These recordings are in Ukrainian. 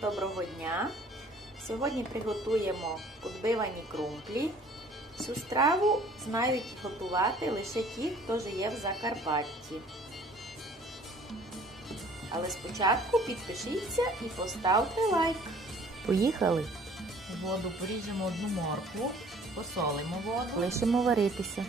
Доброго дня! Сьогодні приготуємо подбивані крумплі. Цю страву знають готувати лише ті, хто живе в Закарпатті. Але спочатку підпишіться і поставте лайк. Поїхали! Воду поріжемо одну моркву, посолимо воду, Лишимо варитися.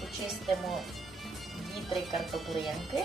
почистимо 2-3 картоплинки.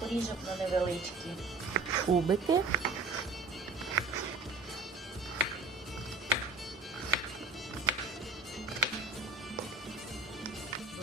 Поріжемо на невеличкі Кубики.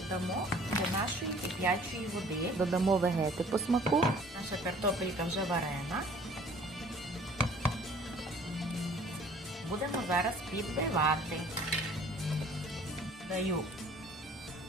додамо до нашої кип'ячої води. Додамо вегети по смаку. Наша картопелька вже варена. Будемо зараз підбивати. Даю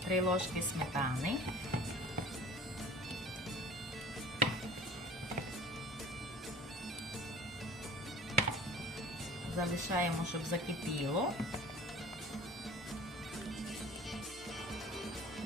3 ложки сметани. Залишаємо, щоб закипіло.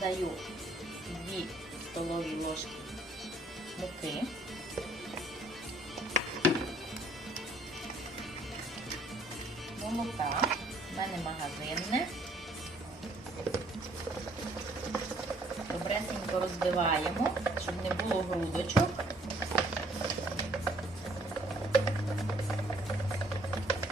Даю 2 столові ложки муки. Молока. У мене магазинне. Добресенько розбиваємо, щоб не було грудочок.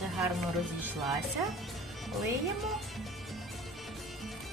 Вже гарно розійшлася. Лиємо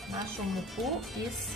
нашу муку із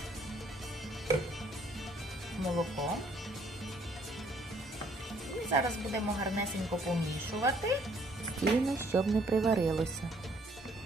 молоком. І зараз будемо гарнесенько помішувати. Стійно, щоб не приварилося.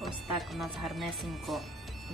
Ось так у нас гарнесенько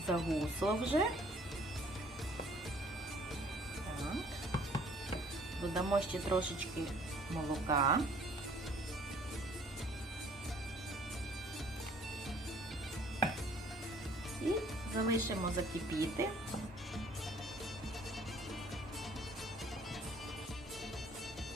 загусло вже. Так. Додамо ще трошечки молока. І залишимо закипіти.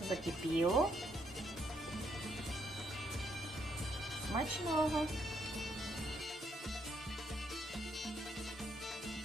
Закипіло. Смачного!